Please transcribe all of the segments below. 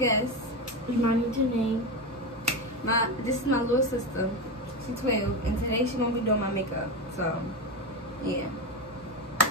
I have a special guest. You might need your name. My this is my little sister. She's 12, and today she gonna be doing my makeup. So, yeah. I'm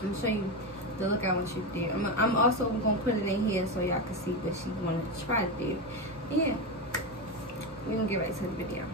gonna show you the look I want you to do. I'm, I'm also gonna put it in here so y'all can see what she wanna try to do. Yeah. We're gonna get right to the video.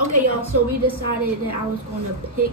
Okay, y'all. So we decided that I was going to pick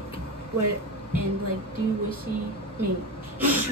what and like do what she mean.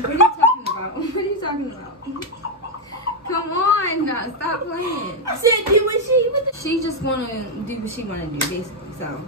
What are you talking about? What are you talking about? Come on, now, stop playing. I said do what she. What She just wanna do what she wanna do, basically. So,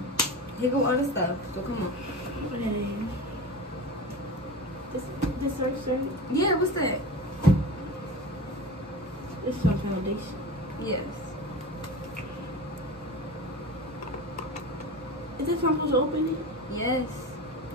here go all the stuff. So come on. This this our shirt. Yeah, what's that? This is foundation. Yes. Is this supposed to open it? Yes.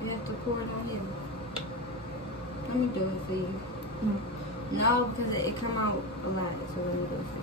You have to pour it on here. Let me do it for you. No. No, because it, it come out a lot. So let me it for.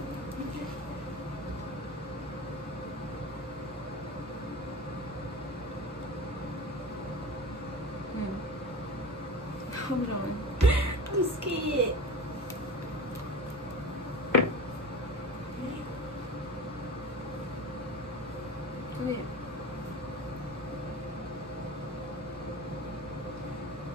Hmm. Hold on. I'm scared. Go ahead.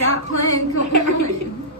Stop playing, come on.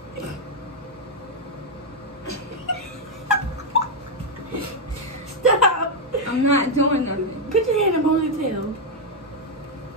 Stop. I'm not doing nothing. Put your hand on in ponytail.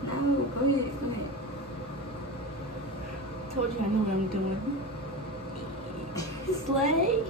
No, go ahead, go ahead. Told you I know what I'm doing. Slay.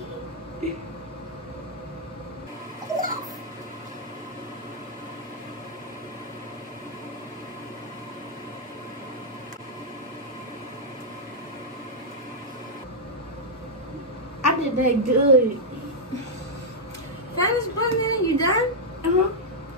I did that good. Finish putting it in, you done? Uh-huh.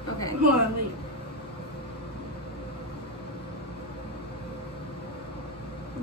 Okay. Come on, wait.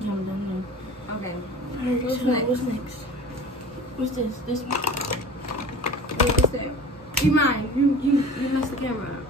Yeah, I'm done now. Okay. Alright, What's so next? What's next? What's this? One? What's that? You mind, you you you messed the camera up.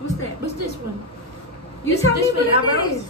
What's that? What's this one? You This- tell me this what for your is.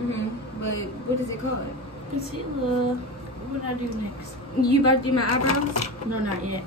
Mm-hmm. But what is it called? Concealer. What I do next? You about to do my eyebrows? No, not yet.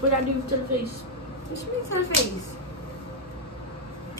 What I do to the face? What you mean to the face?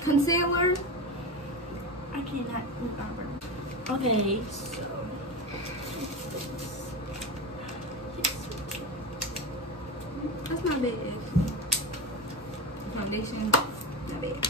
Concealer? I cannot do eyebrows. Okay, so. what's this? That's not bad. Foundation, not bad.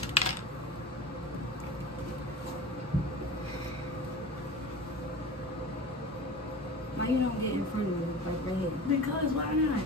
Why you don't get in front of me like here? Because why not?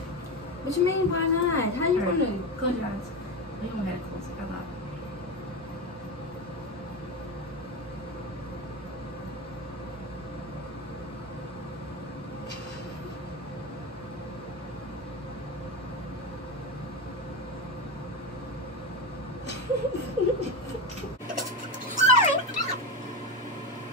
What you mean why not? How you gonna? Close your eyes. You don't gotta close it. I lied.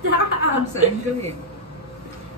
Stop! I'm sorry. Go ahead.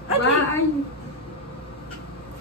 I Why think are you?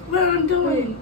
what I'm doing.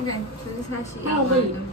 Okay, so this is how she Oh, outlined wait.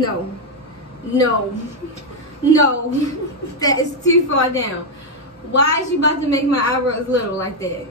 No. No. No. that is too far down. Why is you about to make my eyebrows little like that?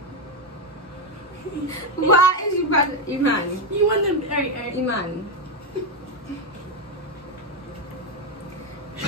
Why is you about to... Imani. You want them... Alright, alright. Imani.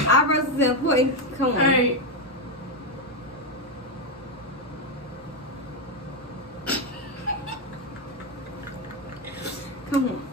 eyebrows is important. Come on. Alright. Come on.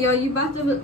Yo? You about to.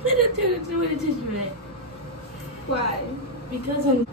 Put it to to the tissue bag. Why? Because I'm.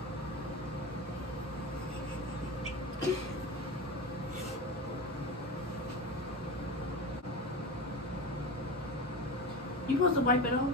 You supposed to wipe it off?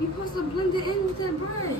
You supposed to blend it in with that brush.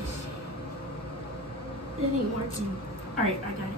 It ain't working. Alright, I got it.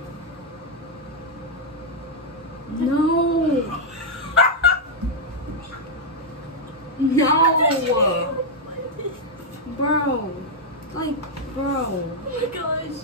No. No. Bro. Like, bro. Oh my gosh.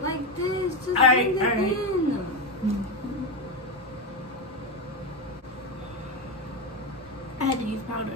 Like this. Just Alright, blend it alright. in. I had to use powder.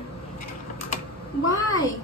Why?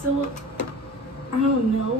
So, I don't know.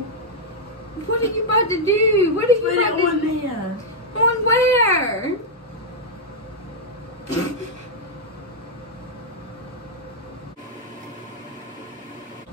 What are you about to do? What are you Put it about on to there. On where?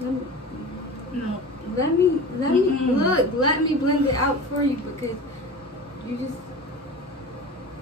let, me, No. let me let me Mm-mm. look. Let me blend it out for you because you just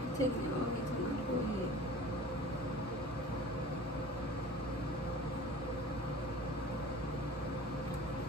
you're taking it all into my forehead.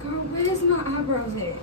Girl, where's my eyebrows at?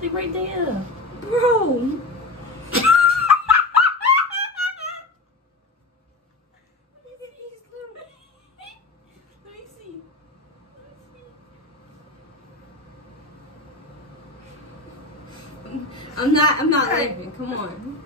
They right there. Bro. Let me see. I'm not I'm not laughing. Come on.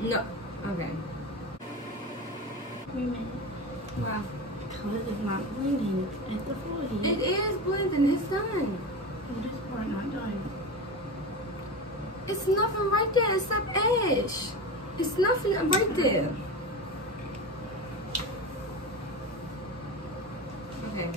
No. Okay. Wait a minute. Wow. Color is not blending at the forehead. It is blending. It's done. Oh, this part not done. It's nothing right there except ash. It's nothing right there. Okay.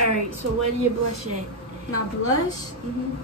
Alright, so where do you blush at? Now blush. hmm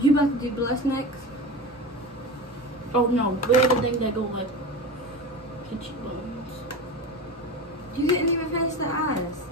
You about to do blush next? Oh no, where the thing that go like pitchy bones? You didn't even finish the eyes.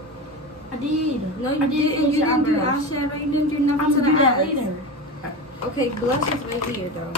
I did. No, you I didn't. did You didn't do eyeshadow. You didn't do nothing I'm to the do that eyes. later. Okay, blush is right here though.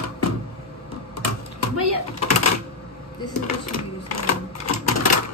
But yeah. This is what you use.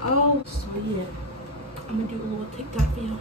Oh, So yeah, I'm gonna do a little TikTok video.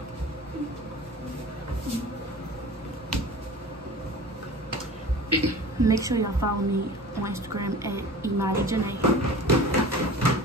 Make sure y'all follow me on Instagram at Imani Janae.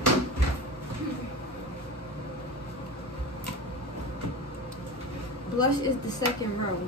Blush is the second row.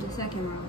The second row.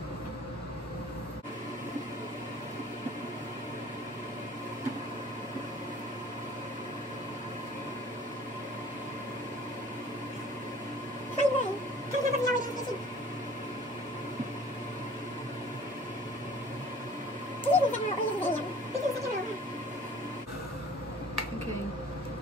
Okay.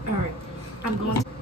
Alright, I'm going to.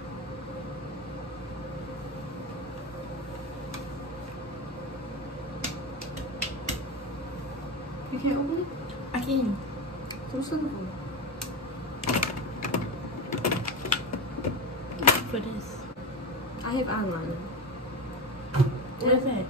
You can't open it? I can. Simple. For this. I have eyeliner. What is that?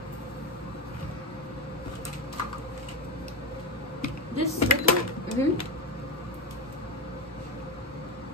This circle? Mm-hmm.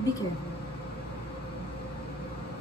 Be careful.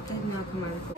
That did not come out of it.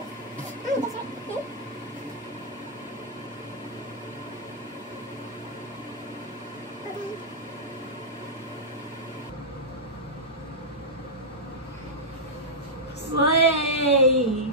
Slay!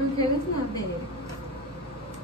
Okay, that's not big.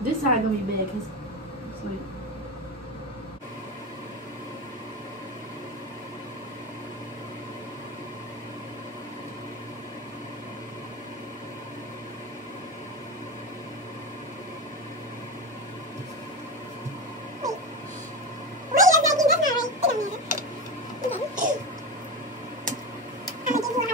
This side gonna be bad because it's like.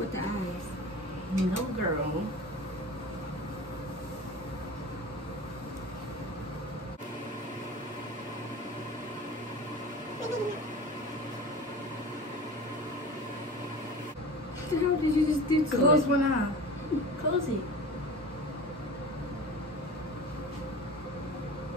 with the eyes. No, girl. What the hell did you just do to Close it? one eye. Close it.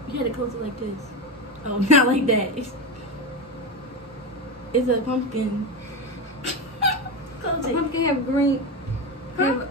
You had to close it like this. Oh, not like that. It's, it's a pumpkin. close A it. pumpkin have green. Huh? Have,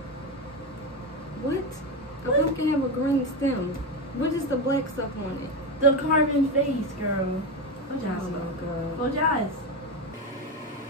what? A What? pumpkin have a green stem. What is the black stuff on it? The carving face, girl. Close your eyes.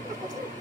Oh my god.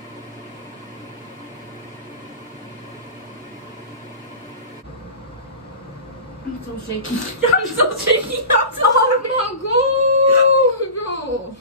I'm so shaky. I'm so shaky. I'm so Oh my god!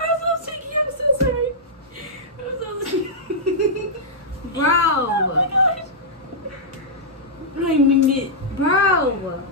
I'm so shaky. I'm so sorry. I'm so sorry. Bro! Oh my gosh. I don't even get. Bro!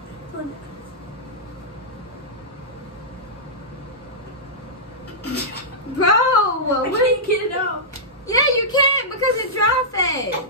Bro! I What? can't get it out. Yeah, you can't because it dry fast.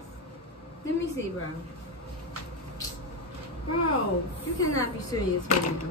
Let me see, bro. Bro, you cannot be serious with me.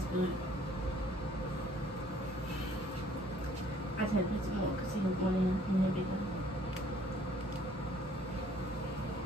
Alright, good. I had to more because he was going in big one.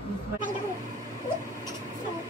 This way.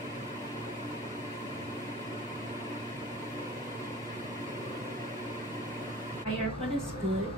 Fire, but it's good.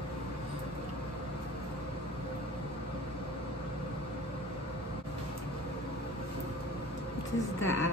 This is the eyes.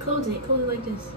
Close it. Close it like this.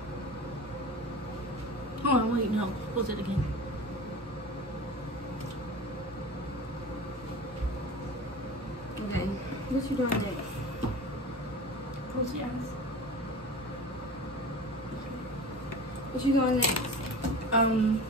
Hold on, wait, no. Close it again. Okay. What you doing next? Close your eyes. What you doing next? Um,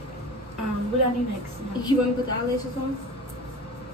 um, what do I do next? No. You want to put the eyelashes on?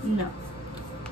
No.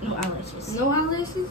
No eyelashes. No eyelashes?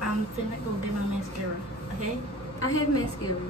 I'm finna go get my mascara. Okay? I have mascara.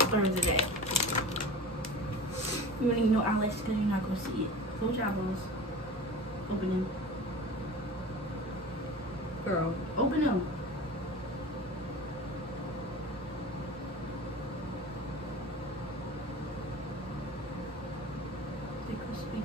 At? You don't need no eyelashes because you're not gonna see it. Close your eyeballs. Open them. Girl. Open them. They crispy.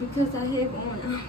Because I have on,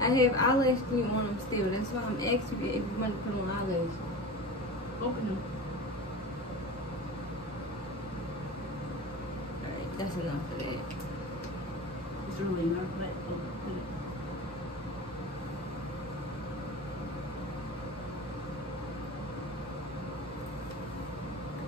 I have eyelash glue on them still. That's why I'm asking you if you want to put on eyelashes. Open them. Alright, that's enough of that. It's really not but open.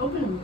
Open them.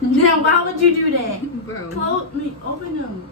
Now, why would you do that? Bro. Close me. Open them.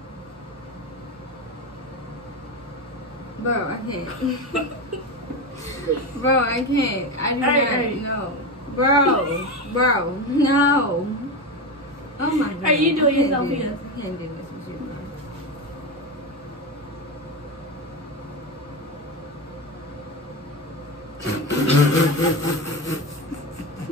Bro, I can't. Bro, I can't. I do Alright, not alright. know. Bro, bro, no. Oh my god. Are you doing I do here? I can't do this with you.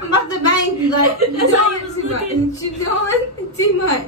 I'm about to bang like That's how you was too much. looking. You doing too much.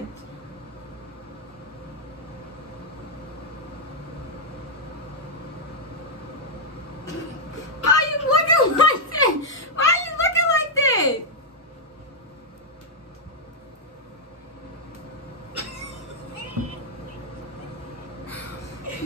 Why are you looking like that? Why are you looking like that?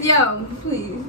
Yo, please.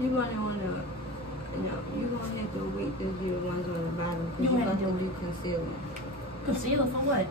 You're gonna wanna, no, you're gonna have to wait till you the ones on the bottom You because you're had about to to do concealer. Concealer for what?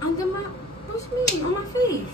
Under my, what you mean? On my face.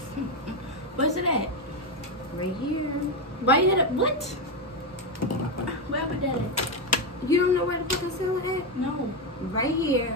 Where's it at? Right here. Why you had it? What? Where put that at? You don't know where to put concealer at? No. Right here,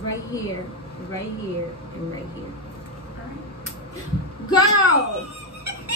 right here, right here, and right here. Alright. Girl!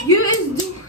you is doing.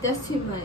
That's too much.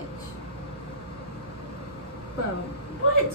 Girl, What?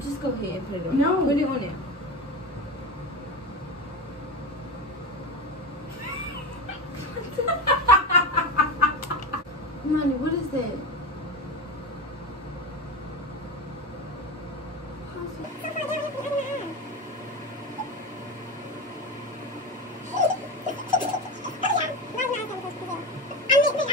just go ahead and put it on. No. Put it on there. 对。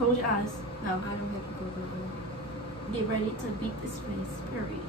Close your eyes. No, I don't have to go there. Get ready to beat this face. Period.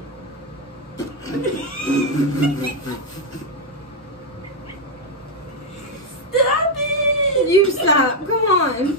Stop it! You stop. Come on.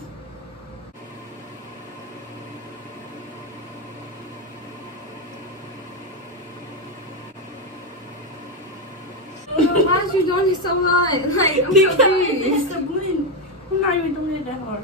Why is you doing it so hard? Like, I'm Because it confused. has to blend. I'm not even doing it that hard.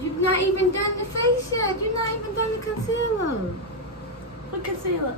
You've not even done the face yet. You've not even done the concealer. What concealer?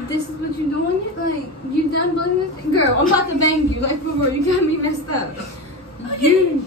This is what you doing it? Like, you done blending this? Girl, I'm about to bang you. Like, for real, you messed. You.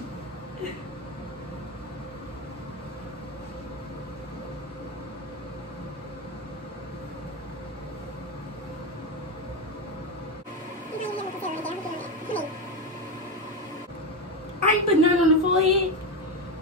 I put none on the forehead.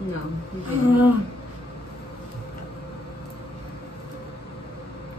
No. Uh,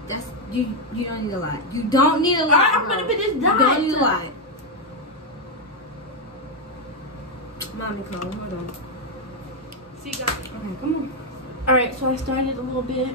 That's you. You don't need a lot. You don't need a lot. I'm gonna put this You don't need a lot. Mommy, call. Hold on. See, guys. Okay, come on. All right, so I started a little bit,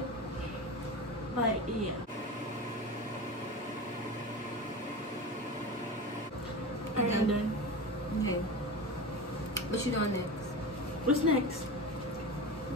but yeah. I'm done. Okay. What you doing next? What's next?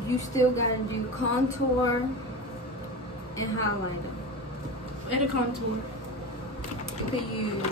You still gotta do contour and highlighter. Add a contour. You could use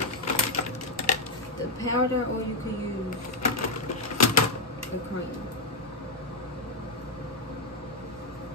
the powder or you could use the cream.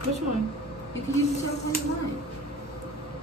Which one? You can use whichever one you like.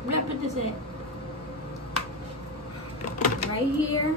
Where I put this at? Right here,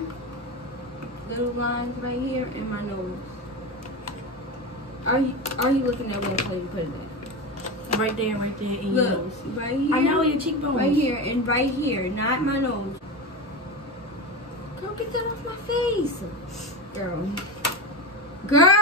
little lines right here, in my nose. Are you are you looking at where I told you to put it at? Right there, right there in your nose. right here. I know your cheekbones. Right here and right here, not my nose. Girl, get that off my face. Girl. Girl!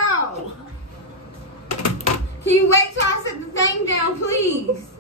Thing down, please?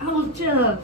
Oh, Jeff.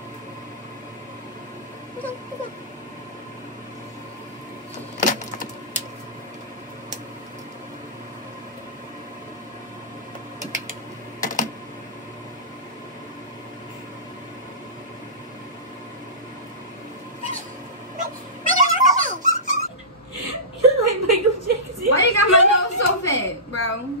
You look like Michael Jackson. Why you got my nose so fat, bro?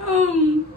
Um,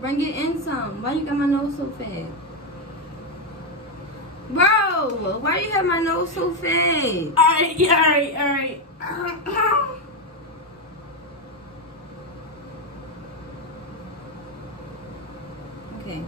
Bring it in some. Why you got my nose so fat? Bro, why you have my nose so fat? alright, yeah, alright, alright. Okay.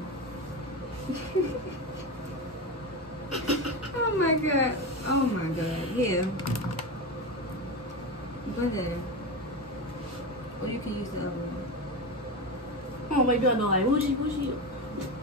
oh my god. Oh my god. Here. Go there. Or you can use the other one. Oh, wait, do I go like whooshy whooshy?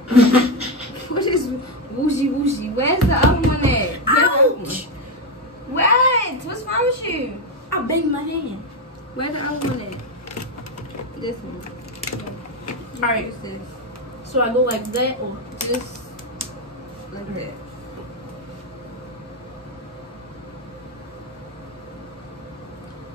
What is wooshy wooshy? Where's the other one at? The one? Ouch! What? What's wrong with you? I banged my hand. Where's the other one at? This one. Alright. So I go like that or Just like that.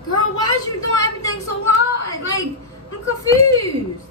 Girl, why is you doing everything so hard? Like, I'm confused.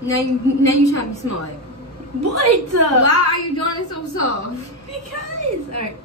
Now you, now you trying to be smart. What? Why are you doing it so soft? Because. Alright.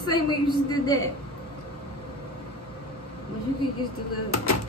Same way you just did that. But you could just do the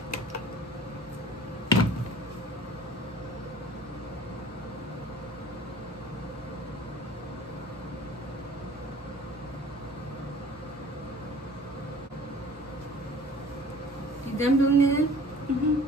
You done doing that? Mm-hmm.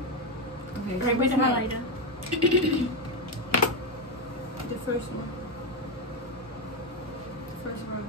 Okay. So where's the highlighter? The first one. The first row.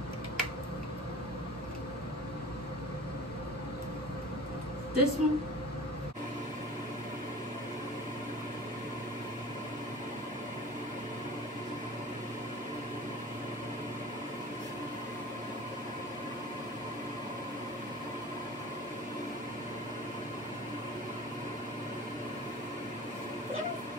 This one?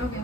Okay.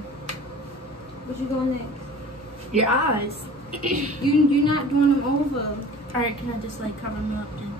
What you going next? Your eyes. You you're not doing them over. Alright, can I just like cover them up and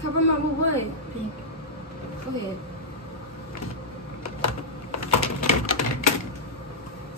Cover them up with what? pink? Go ahead.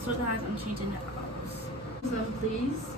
So guys, I'm changing the eyes. Some please.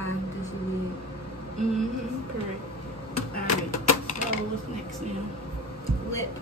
Your. This is it. Mm-hmm. Correct. Alright. So what's next now? Lip.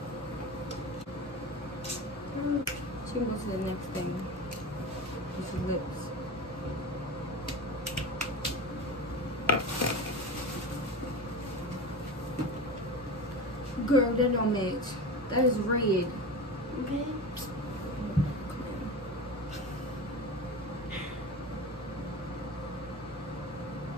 Go to the next thing. This is lips. Girl, that don't match. That is red. Okay.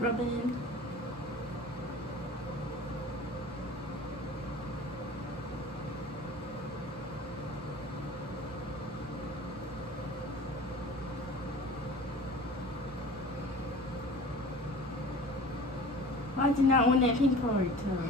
Rub it in. Pink part? Uh,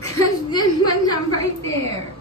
Cause then was not right there.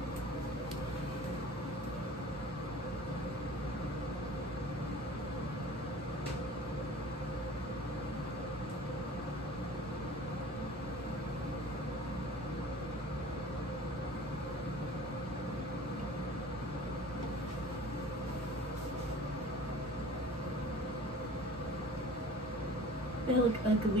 Bro,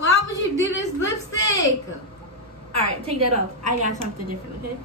why would you do this lipstick? Alright, take that off. I got something different, okay?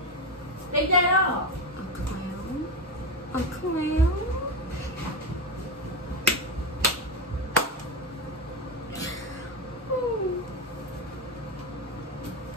Take that off. A clown? A clown?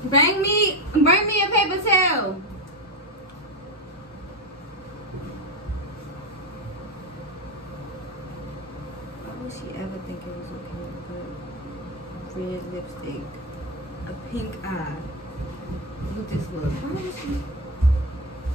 Bring me, bring me a paper towel. Why would she ever think it was okay to put red lipstick, a pink eye. With this look? Why would she?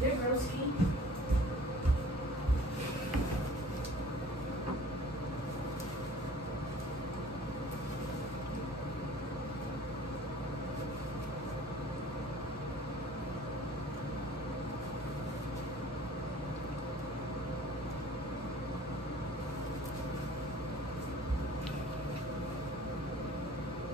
There, broski.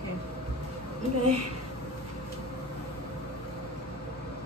Okay. Okay.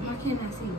Why can't I see?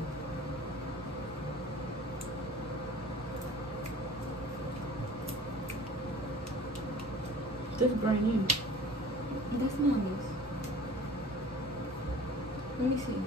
Brand new. That's nice. Let me see.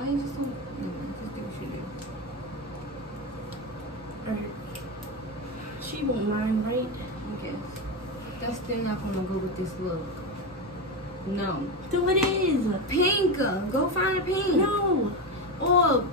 I just don't. Never mind. Just do what you do. Alright. She won't mind, right? I guess. That's still not gonna go with this look. No. So it is. Pink. Go find a pink. No. Or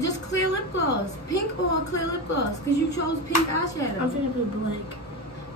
just clear lip gloss. Pink or clear lip gloss. Because you chose pink eyeshadow. I'm gonna put black.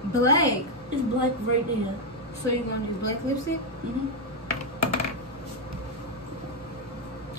black. It's black right there. So you're gonna use black lipstick? Mm-hmm.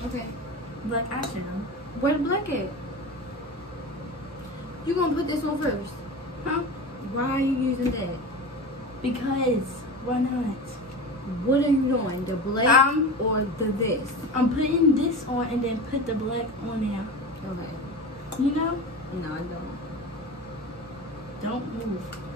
Okay. Black eyeshadow. Where the black at? You gonna put this on first? Huh? Why are you using that? Because why not? What are you doing? The black Um, or the this? I'm putting this on and then put the black on there. Okay. You know? No, I don't. Don't move.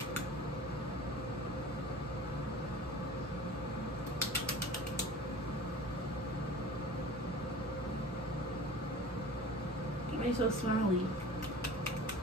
Why are you so smiley?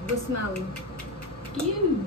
What's smiling? You.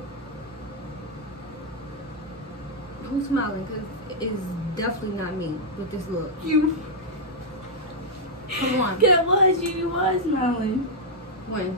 Who's smiling? Because it's definitely not me with this look. You. Come on. Cause it was you. You was smiling. When?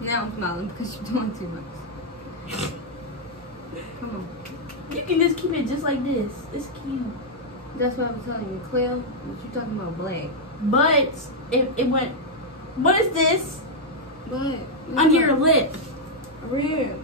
Now I'm smiling because you're doing too much. Come on. You can just keep it just like this. It's cute. That's what I was telling you. Claire, what you talking about black? But it, it went. What is this? What? Under your lip. Red.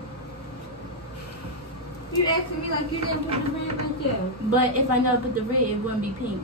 You asking me like you didn't put the red right there. But if I never put the red, it wouldn't be pink.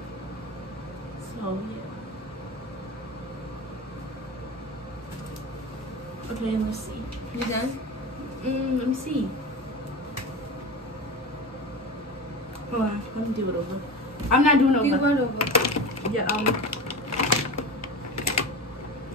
So yeah. Okay, let's see. You done? Mm, let me see. Hold on, let me do it over. I'm not doing it You over. run over. Yeah, um.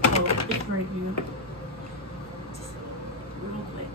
Oh, it's right here. Just real quick.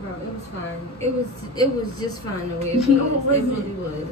Bro, it was fine. It was it was just fine the way it was. No, it it wasn't. really was.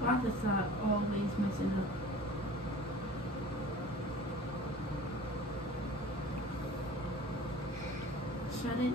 Martha uh, thought always messing up. Shut it.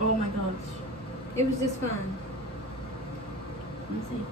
Oh my gosh. It was just fine. Let me see.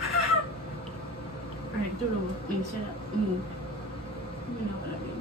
Alright, do it over. I mean, shut up. Move. You know what I mean.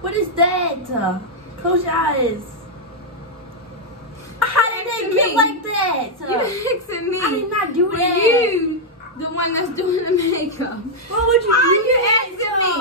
What is that? Close your eyes. How did they get like that? So, You asking me? I did not do But that. you, the one that's doing the makeup. What would you do you asking me?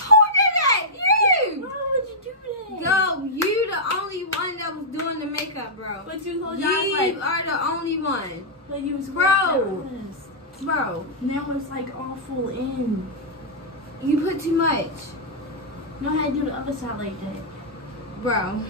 Who did that? You. Why would you do that? Go, you the only one that was doing the makeup, bro. But you close You like, are the only one, like you was Bro. close your eyes. bro. Now it's like all full in. You put too much, how to do the other side like that. bro.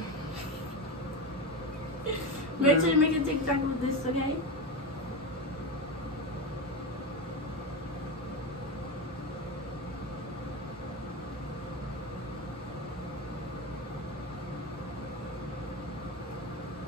Make sure you make a TikTok with this, okay?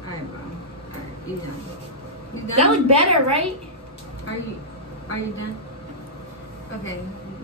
Alright, bro. Alright, you done. You done? That was better, right? Are you are you done? Okay,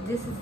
this is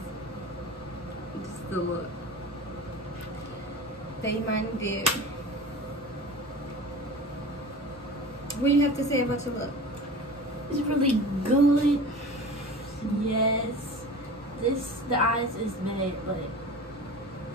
just the look. They mind did. What do you have to say about your look? It's really good. Yes. This the eyes is made, like,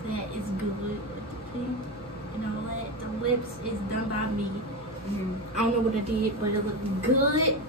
that is good with the pink and all that. The lips is done by me. Mm-hmm. I don't know what I did, but it looked good.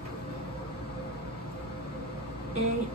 And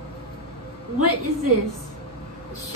what is this?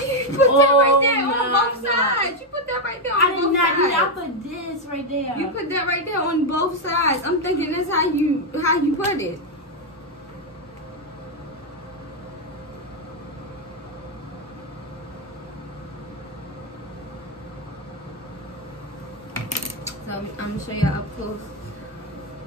You put that right Oh there on my both sides. You that right there on I did both not do sides. that. I put this right there. You put that right there on both sides. I'm thinking that's how you how you put it. So I'm, gonna show y'all up close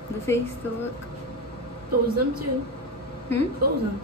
the face to look. Those them too. Hmm? Those them.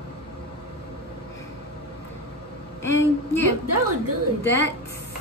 And yeah, That look good. that's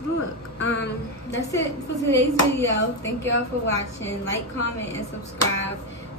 look. Um, that's it for today's video. Thank y'all for watching. Like, comment, and subscribe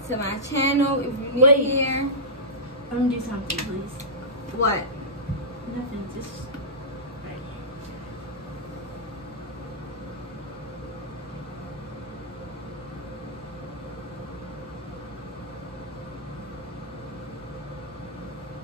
to my channel if you're new Wait. here. Me do something, please. What? Nothing. Just. Right. Here.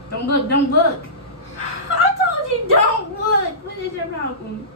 Don't look, don't look. I told you don't look. What is your problem?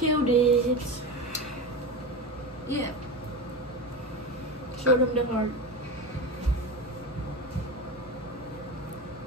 Killed it. Yeah. Show them the heart.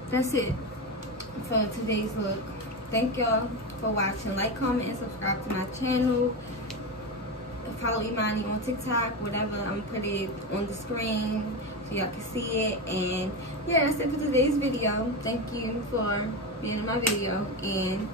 That's it for today's look. Thank y'all for watching. Like, comment, and subscribe to my channel. Follow Imani on TikTok, whatever. I'm gonna put it on the screen so y'all can see it. And yeah, that's it for today's video. Thank you for being in my video. And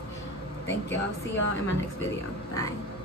thank y'all. See y'all in my next video. Bye.